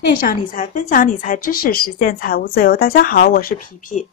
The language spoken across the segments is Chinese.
链上理财，分享理财知识，实现财务自由。大家好，我是皮皮。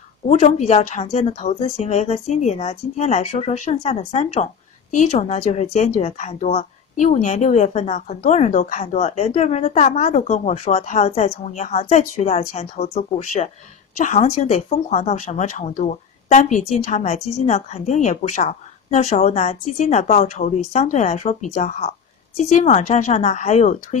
五种比较常见的投资行为和心理呢，今天来说说剩下的三种。第一种呢，就是坚决看多。一五年六月份呢，很多人都看多，连对门的大妈都跟我说，她要再从银行再取点钱投资股市。这行情得疯狂到什么程度？单笔进场买基金的肯定也不少。那时候呢，基金的报酬率相对来说比较好。基金网站上呢，还有推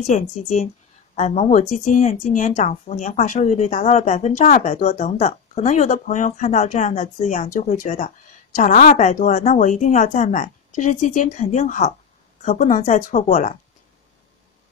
荐基金。哎，某某基金今年涨幅年化收益率达到了百分之二百多，等等。可能有的朋友看到这样的字样，就会觉得涨了二百多，那我一定要再买，这只基金肯定好，可不能再错过了。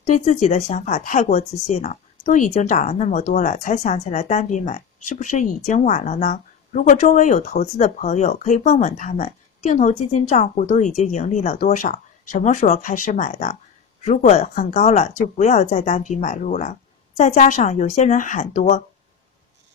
对自己的想法太过自信了，都已经涨了那么多了，才想起来单笔买，是不是已经晚了呢？如果周围有投资的朋友，可以问问他们，定投基金账户都已经盈利了多少，什么时候开始买的？如果很高了，就不要再单笔买入了。再加上有些人喊多，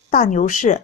大牛市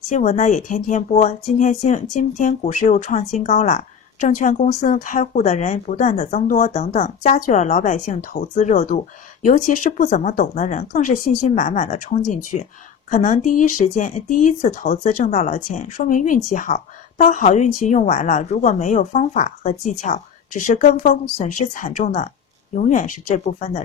新闻呢也天天播。今天新今天股市又创新高了，证券公司开户的人不断的增多，等等，加剧了老百姓投资热度。尤其是不怎么懂的人，更是信心满满的冲进去。可能第一时间第一次投资挣到了钱，说明运气好。当好运气用完了，如果没有方法和技巧，只是跟风，损失惨重的。永远是这部分的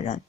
人。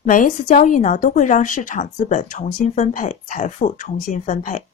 每一次交易呢，都会让市场资本重新分配，财富重新分配。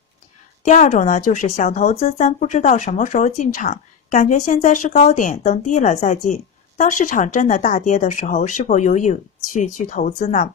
第二种呢，就是想投资，但不知道什么时候进场，感觉现在是高点，等低了再进。当市场真的大跌的时候，是否有勇气去投资呢？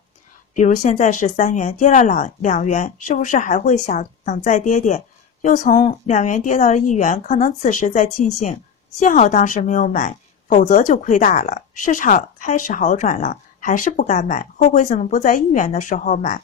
比如现在是三元，跌了两两元，是不是还会想等再跌点？又从两元跌到了一元，可能此时在庆幸，幸好当时没有买。否则就亏大了。市场开始好转了，还是不敢买，后悔怎么不在一元的时候买，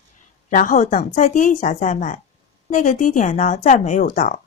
然后等再跌一下再买。那个低点呢，再没有到，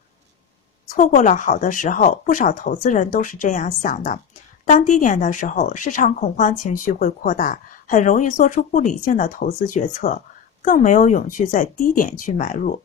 错过了好的时候。不少投资人都是这样想的：当低点的时候，市场恐慌情绪会扩大，很容易做出不理性的投资决策，更没有勇气在低点去买入。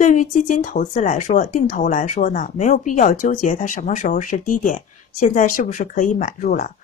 对于基金投资来说，定投来说呢，没有必要纠结它什么时候是低点，现在是不是可以买入了？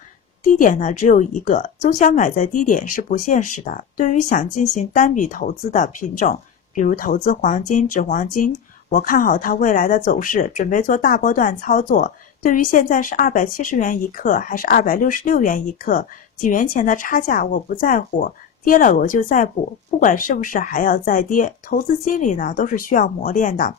低点呢只有一个，总想买在低点是不现实的。对于想进行单笔投资的品种，比如投资黄金、纸黄金，我看好它未来的走势，准备做大波段操作。对于现在是二百七十元一克还是二百六十六元一克，几元钱的差价我不在乎。跌了我就再补，不管是不是还要再跌。投资心理呢都是需要磨练的，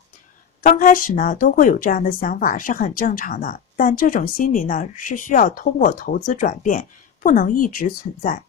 刚开始呢都会有这样的想法是很正常的，但这种心理呢是需要通过投资转变，不能一直存在。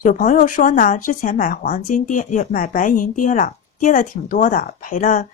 有朋友说呢，之前买黄金跌也买白银跌了，跌的挺多的，赔了，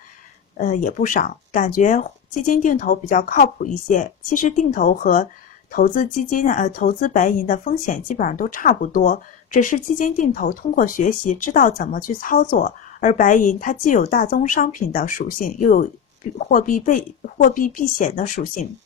呃也不少，感觉基金定投比较靠谱一些。其实定投和投资基金呃，投资白银的风险基本上都差不多，只是基金定投通过学习知道怎么去操作，而白银它既有大宗商品的属性，又有货币被货币避险的属性，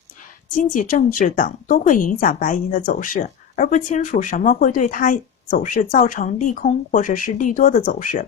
经济政治等都会影响白银的走势，而不清楚什么会对它走势造成利空或者是利多的走势。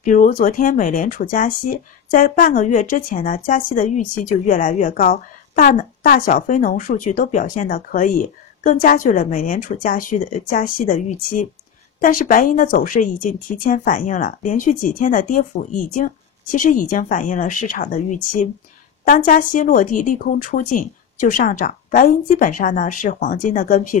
比如昨天美联储加息，在半个月之前呢，加息的预期就越来越高。大大小非农数据都表现的可以，更加剧了美联储加息的加息的预期。但是白银的走势已经提前反映了，连续几天的跌幅已经其实已经反映了市场的预期。当加息落地，利空出尽就上涨。白银基本上呢是黄金的跟屁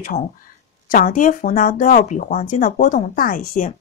虫，涨跌幅呢都要比黄金的波动大一些。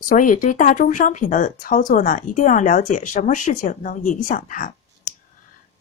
所以对大宗商品的操作呢，一定要了解什么事情能影响它。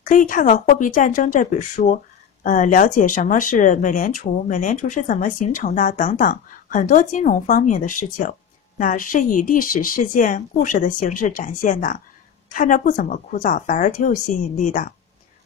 可以看看《货币战争》这本书，呃，了解什么是美联储，美联储是怎么形成的等等很多金融方面的事情。那是以历史事件、故事的形式展现的，看着不怎么枯燥，反而挺有吸引力的。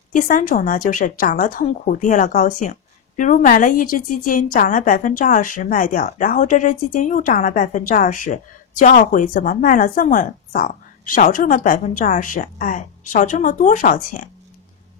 第三种呢，就是涨了痛苦，跌了高兴。比如买了一只基金，涨了百分之二十卖掉，然后这只基金又涨了百分之二十，就懊悔怎么卖了这么早，少挣了百分之二十，哎，少挣了多少钱？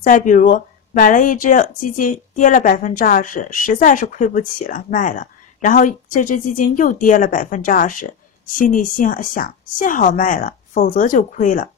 再比如，买了一只基金，跌了百分之二十，实在是亏不起了，卖了。然后这只基金又跌了百分之二十，心里心想：幸好卖了，否则就亏了。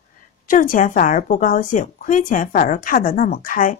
挣钱反而不高兴，亏钱反而看得那么开。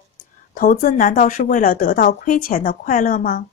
投资难道是为了得到亏钱的快乐吗？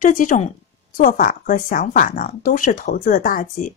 这几种做法和想法呢，都是投资的大忌。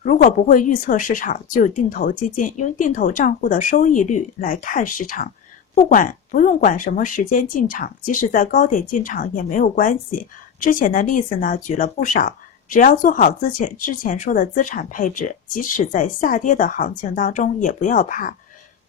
如果不会预测市场，就定投基金，用定投账户的收益率来看市场。不管不用管什么时间进场，即使在高点进场也没有关系。之前的例子呢举了不少，只要做好之前之前说的资产配置，即使在下跌的行情当中也不要怕，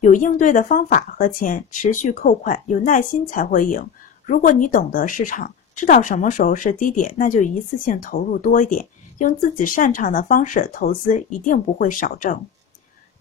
有应对的方法和钱，持续扣款，有耐心才会赢。如果你懂得市场，知道什么时候是低点，那就一次性投入多一点，用自己擅长的方式投资，一定不会少挣。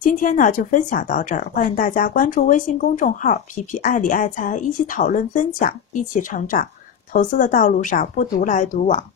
今天呢就分享到这儿，欢迎大家关注微信公众号“皮皮爱理爱财”，一起讨论分享，一起成长。投资的道路上不独来独往。